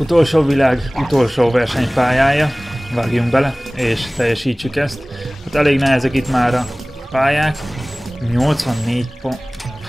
Utolsó világ, utolsó versenypályája, vágjunk bele, és teljesítsük ezt. Hát elég nehezek itt már a pályák. 84 pont...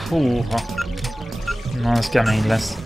Húha. Na, az kemény lesz.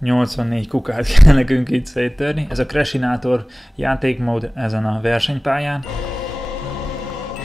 84 kukát kell nekünk itt széttörni. Ez a Crashinator játékmód ezen a versenypályán.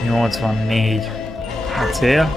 84 a cél.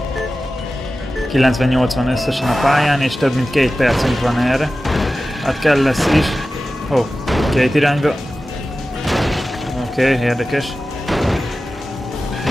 90-80 összesen a pályán, és több mint két percünk van erre. Hát kell lesz is. Ó, oh, két irányba. Oké, okay, érdekes.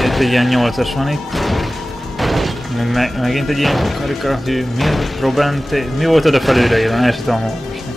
Itt egy ilyen 8-as van itt. Meg, megint egy ilyen karika, hű, mi, Robin, mi volt oda felőre írva, el sem tudom olvasni.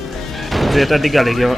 Azért eddig elég jó.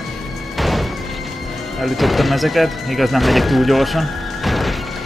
Elütöttem ezeket, igaz nem megyek túl gyorsan.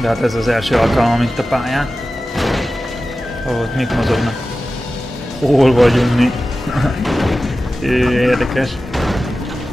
De hát ez az első alkalom itt a pályán. Ó, oh, mik mozognak? Hol vagyunk mi? Érdekes.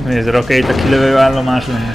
Nézd, rakéta kilövő állomás lenne.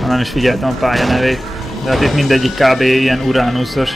Ha nem is figyeltem a pálya nevét. De hát itt mindegyik kb. ilyen uránuszos.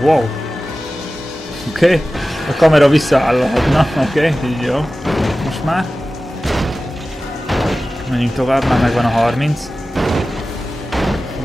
Wow. Oké. Okay. A kamera visszaállhatna. Oké, okay, így jó. Most már. Menjünk tovább, már megvan a 30.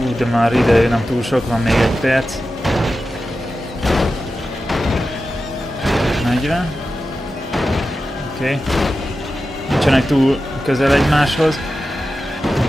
Ú, de már ide nem túl sok, van még egy perc. 40. Oké. Okay nincsenek túl közel egymáshoz,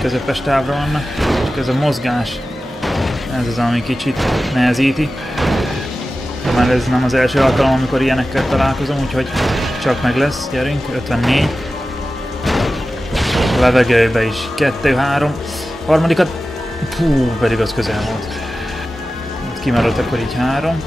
közepes távra vannak, csak ez a mozgás, ez az, ami kicsit nehezíti. De már ez nem az első alkalom, amikor ilyenekkel találkozom, úgyhogy csak meg lesz, gyerünk, 54. A levegőbe is, 2-3. Harmadikat, pú, pedig az közel volt. Kimarott akkor így 3.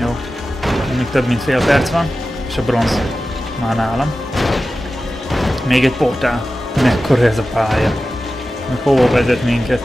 Jó, még több mint fél perc van, és a bronz már nálam. Még egy portál. Mekkora ez a pálya. Meg hova vezet minket.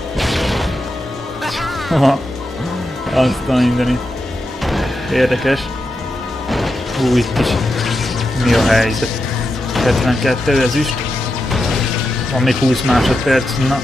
Azt a mindenit. Érdekes. Hú, itt is. Mi a helyzet? 72 ezüst. Van még 20 másodperc. Na.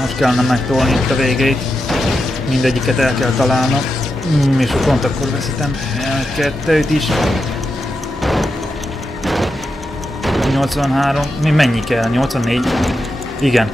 Most kellene megtolni itt a végeit. Mindegyiket el kell találnom. Mm, és pont akkor veszítem. Kettőt is. 83, mi mennyi kell? 84? Igen.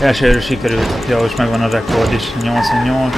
Elsőre sikerült. Ja, és megvan a rekord is. 88.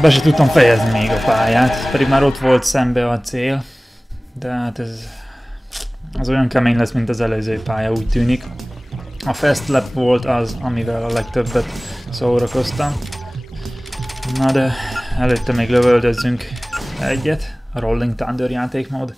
Be se tudtam fejezni még a pályát, pedig már ott volt szembe a cél. De hát ez... Az olyan kemény lesz, mint az előző pálya, úgy tűnik. A Fast Lap volt az, amivel a legtöbbet szórakoztam. Na de előtte még lövöldözzünk egyet, a Rolling Thunder játékmód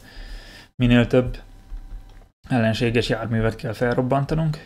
minél több ellenséges járművet kell felrobbantanunk.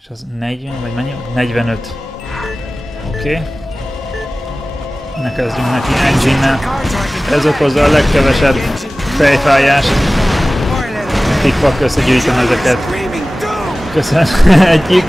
És az 40, vagy mennyi? 45. Oké. Okay. Ne kezdjünk neki engine-nel. Ez okozza a legkevesebb fejfájást. Tikpak összegyűjtöm ezeket. Köszönöm egyik.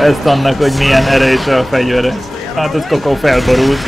Ezt annak, hogy milyen erős a fegyvere. Hát ott Kokó felborult.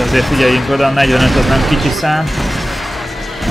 De azért figyeljünk oda, a 45 az nem kicsi szám.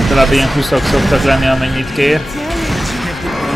Általában ilyen 20 szoktak lenni, amennyit kér.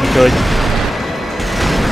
Úgyhogy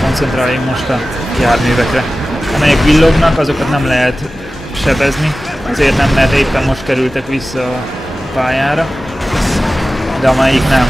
koncentráljunk most a járművekre. Amelyek villognak, azokat nem lehet sebezni, azért nem, mert éppen most kerültek vissza a pályára. De amelyik nem,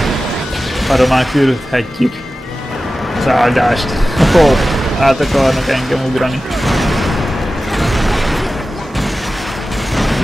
arra már küldhetjük az áldást. Oh, át akarnak engem ugrani.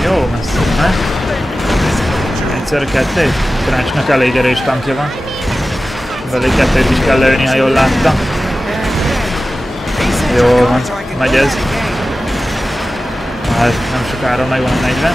Jó, messze, ne? Egyszer kettő? Trenchnek elég erős tankja van. Belé kettőt is kell lőni, ha jól láttam. Jó van, megy ez. Hát nem sokára megvan a 40.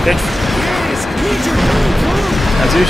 Oké. Okay. Ez is.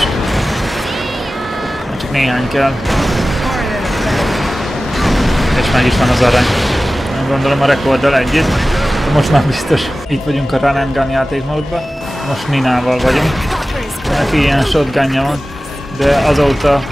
Csak néhány kell. És meg is van az arany. Gondolom a rekorddal együtt. Most már biztos itt vagyunk a Run and Gun játékmódban. Most Ninával vagyunk. Neki ilyen shotgunja van, de azóta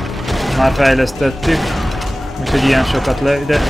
már fejlesztettük. Úgyhogy ilyen sokat le, de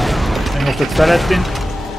most ott felettünk.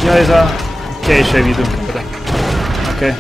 Ja, ez a később időnk. Oké. Okay.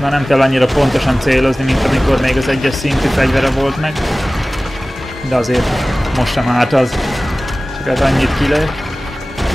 Már nem kell annyira pontosan célozni, mint amikor még az egyes szintű fegyvere volt meg. De azért most sem árt az. Csak hát annyit kilő.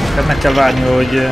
Tehát meg kell várni, hogy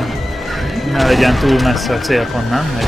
ne legyen túl messze a célpont, nem? Hogy,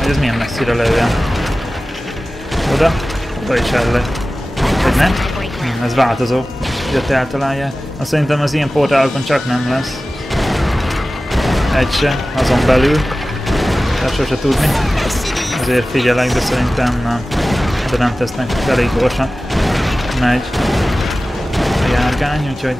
hogy ez milyen messzire lőjön. Oda? Oda is el le. Hogy ne? Hmm, ez változó. Jött eltalálja. Azt szerintem az ilyen portálokon csak nem lesz. Egy se, azon belül. Tehát sose tudni. Azért figyelek, de szerintem nem. De nem tesznek elég gyorsan. Megy. A járgány, úgyhogy...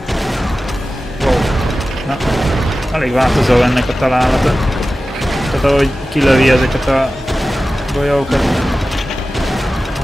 Wow. Na, elég változó ennek a találata. Tehát ahogy kilövi ezeket a golyókat,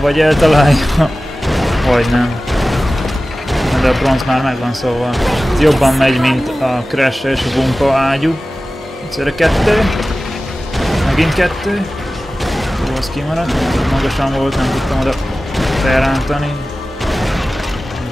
vagy eltalálja, vagy nem. De a bronz már megvan szóval. Ez jobban megy, mint a Crash és a Bumpa ágyú. Egyszerre kettő. Megint kettő. Jó, az kimaradt. Magasan volt, nem tudtam oda felrántani.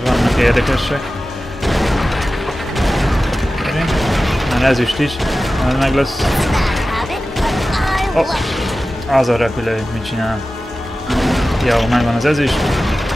Vannak érdekesek. Ezüst is. Majd meg lesz. Oh, az a repülő, mit csinál? Jó, megvan az ezüst.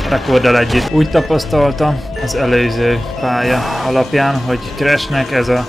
Rekorddal együtt. Úgy tapasztaltam az előző pálya alapján, hogy Crashnek ez a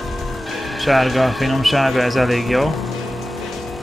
sárga finomsága, ez elég jó.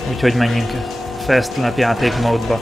Úgyhogy menjünk Fast Lap játék módba.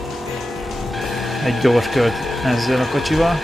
Egy gyors költ ezzel a kocsival.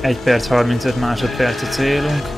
1 perc 35 másodperc a célunk.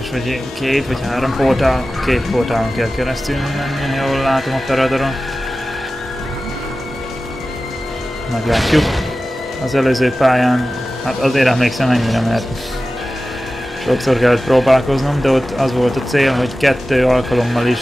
És hogy két vagy három portál, két portálon kell keresztül menni, jól látom a radaron. Meglátjuk. Az előző pályán, hát azért emlékszem ennyire, mert sokszor kellett próbálkoznom, de ott az volt a cél, hogy kettő alkalommal is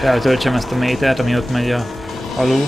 feltöltsem ezt a métert, ami ott megy a alul,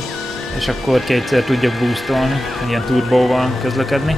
és akkor kétszer tudjak boostolni, ilyen turbóval közlekedni.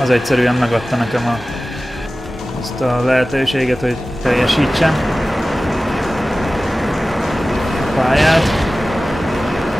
Az egyszerűen megadta nekem a, azt a lehetőséget, hogy teljesítsem a pályát.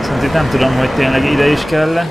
Szóval itt nem tudom, hogy tényleg ide is kell -e,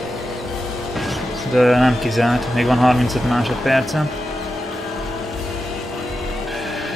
de nem kizárt, még van 35 másodpercen.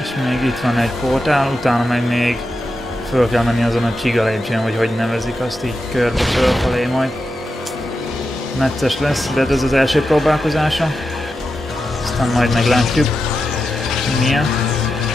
És még itt van egy portál, utána meg még föl kell menni azon a csiga lépcsőn, vagy hogy nevezik azt így körbe fölfelé majd. Necces lesz, de ez az első próbálkozása. Aztán majd meglátjuk, milyen.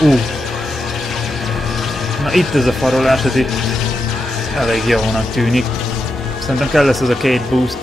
Ú! Na itt ez a farolás, ez itt elég jónak tűnik. Szerintem kell lesz az a két boost,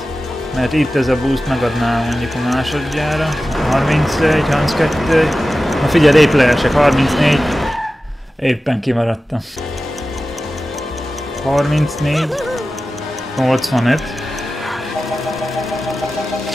mert itt ez a boost megadná mondjuk a másodjára. 31, 32, Na figyelj, épp leesek, 34. Éppen kimaradtam. 34. 85.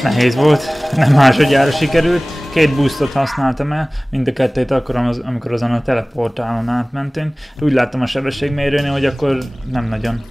Nehéz volt, nem másodjára sikerült. Két boostot használtam el, mind a kettőt akkor, az, amikor azon a teleportálon átmentünk. Úgy láttam a sebességmérőnél, hogy akkor nem nagyon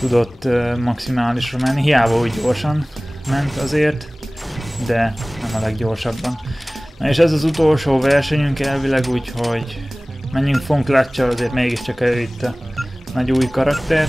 tudott uh, maximálisra menni, hiába úgy gyorsan ment azért, de nem a leggyorsabban. Na és ez az utolsó versenyünk elvileg, úgyhogy menjünk Fonkláccsal, azért mégiscsak ő itt a nagy új karakter.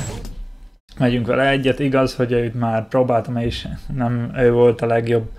Megyünk vele egyet, igaz, hogy őt már próbáltam és nem ő volt a legjobb,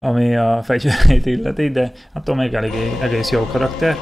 ami a fegyverét illeti, de attól még elég, egész jó karakter.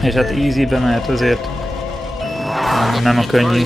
És hát easy-be, mert azért nem a könnyű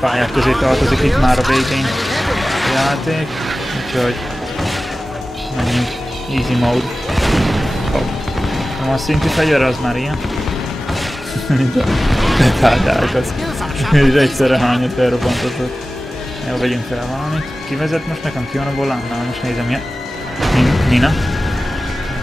pályák közé tartozik itt már a végén a játék, úgyhogy menjünk easy mode. A a szintű fegyver az már ilyen. Mint a petárdák az. És egyszerre hányat felrobbantott. Jó, vegyünk fel valamit. Ki vezet most nekem? Ki van a vollánnál? Most nézem, ja. Nina.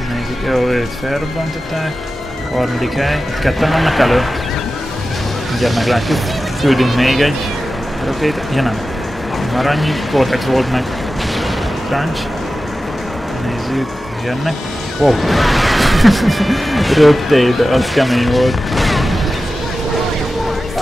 Nézzük, jó, őt felrobbantották. Harmadik hely. Itt ketten vannak elő. Mindjárt meglátjuk. Küldünk még egy rokét. Ja nem. Már annyi. Cortex volt meg. Crunch. Nézzük. Jönnek. Wow. Röpté, de az kemény volt.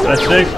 Tessék?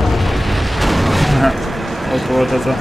Ott volt az a...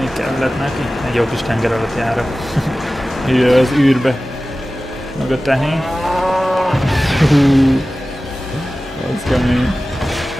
Ami kellett neki. Egy jó kis tenger alatt járok. Ide az űrbe. Meg a tehén. az kemény.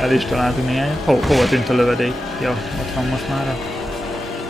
El is találtunk néhány. Ho, hova tűnt a lövedék? Ja, ott van most már a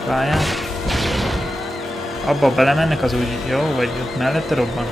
pályán. Abba belemennek az úgy jó, vagy ott mellette robban?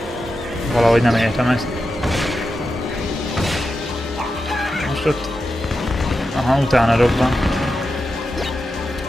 Valahogy nem értem ezt. Most ott... Aha, utána robban.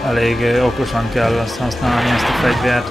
Elég uh, okosan kell azt használni, ezt a fegyvert.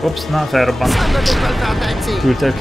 Ops, na felrobbant. Küldtek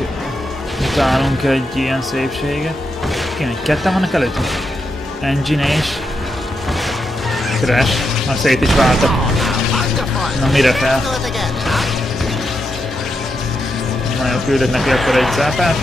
Utálunk egy ilyen szépséget. Kéne, hogy ketten vannak előttünk. Engine és... Crash. Már szét is váltak. Na mire fel? Na jó, küldök neki akkor egy cápát.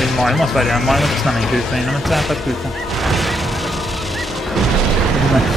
Egy majmot, várjál, majmot, azt nem én küldtem, én nem egy cápát küldtem.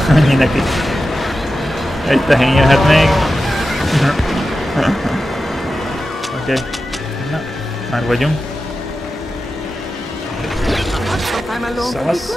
Annyi neki. Egy tehén jöhet még. Oké. Okay. Na, már vagyunk. Szavasz.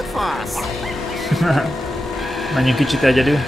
Menjünk kicsit egyedül.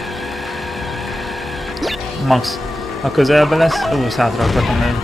Max, ha közelbe lesz, ó, hátra akartam lenni.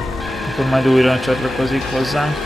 Akkor majd újra csatlakozik hozzánk.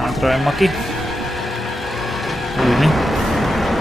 Hátra jön Maki. Újni.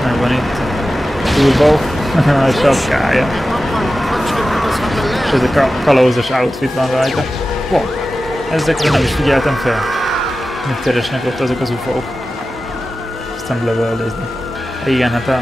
Meg van itt. Turbo. a sapkája. És ez a kalózos outfit van rajta. Wow. Ezekre nem is figyeltem fel. Mit keresnek ott azok az ufók. Aztán lövöldözni. Igen, hát a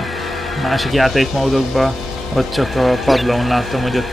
másik játékmódokban ott csak a padlón láttam, hogy ott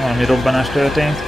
valami robbanás történt,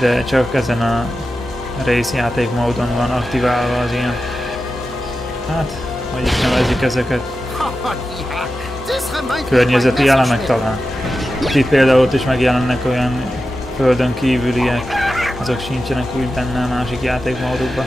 de csak ezen a race játékmódon van aktiválva az ilyen, hát, hogy is nevezik ezeket, környezeti elemek talán. Itt például ott is megjelennek olyan földön kívüliek, azok sincsenek úgy benne a másik játékmódokban.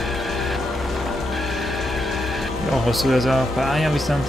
Jó hosszú ez a pálya, viszont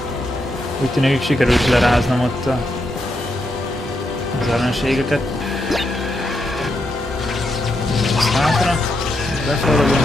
úgy tűnik, sikerült leráznom ott a, az ellenségeket. Ezt hátra, beforogom,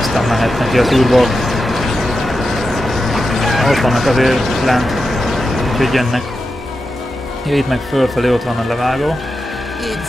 aztán mehet neki a turbo. Ott vannak azért lent, úgyhogy jönnek. Ja, itt meg fölfelé ott van a levágó.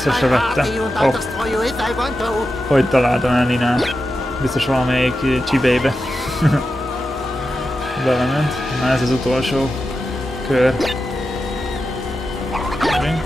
Sose vettem. Oh. Hogy találtam el Ninát? Biztos valamelyik csibébe. belement. Na ez az utolsó kör. Megyünk.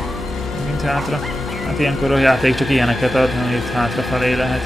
Mint hátra. Hát ilyenkor a játék csak ilyeneket ad, amit hátrafelé lehet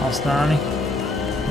használni.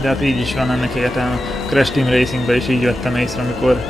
De hát így is van ennek értelme. Crash Team Racingben is így vettem észre, amikor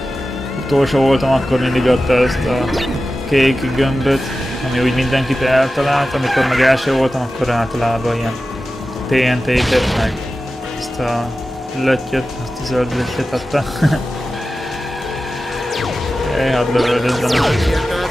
utolsó voltam, akkor mindig adta ezt a kék gömböt, ami úgy mindenkit eltalált, amikor meg első voltam, akkor általában ilyen TNT-ket, meg ezt a löttyöt, azt a zöld löttyöt adta. Én hadd lövöldözzenek.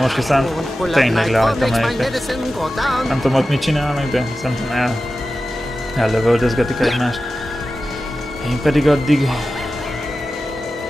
Most aztán tényleg lehagytam melyiket. Nem tudom ott mit csinálnak, de szerintem el, ellövöldözgetik egymást. Én pedig addig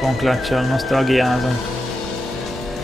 Ponkláccsal nosztalgiázom.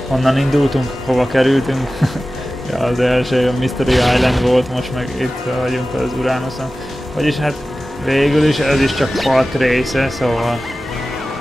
Honnan indultunk, hova kerültünk. ja, az első a Mystery Island volt, most meg itt vagyunk az Uránoszon. Vagyis hát végül is ez is csak part része, szóval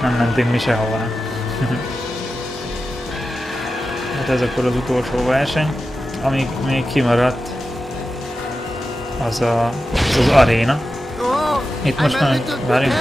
nem mentünk mi sehová. hát ez akkor az utolsó verseny. Ami még kimaradt, az a, az, az aréna. Itt most már, várjunk,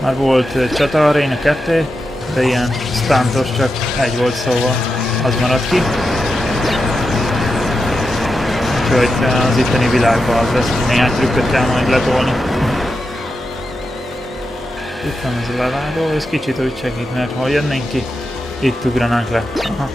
már volt csata aréna 2, de ilyen stuntos csak egy volt szóval az maradt ki. Úgyhogy az itteni világban az lesz, néhány trükköt kell majd letolni. Itt van ez a levágó, ez kicsit úgy segít, mert ha jönnénk ki, itt ugranánk le. Aha.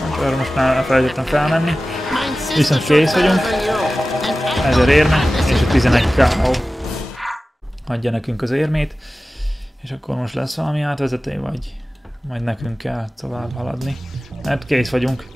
Hát arra most már elfelejtettem felmenni. Viszont kész vagyunk. Ezer érme, és a 11 KO. Adja nekünk az érmét. És akkor most lesz valami átvezető, vagy majd nekünk kell tovább haladni. Mert kész vagyunk.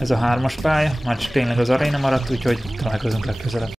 Ez a hármas pálya, már csak tényleg az aréna maradt, úgyhogy találkozunk legközelebb.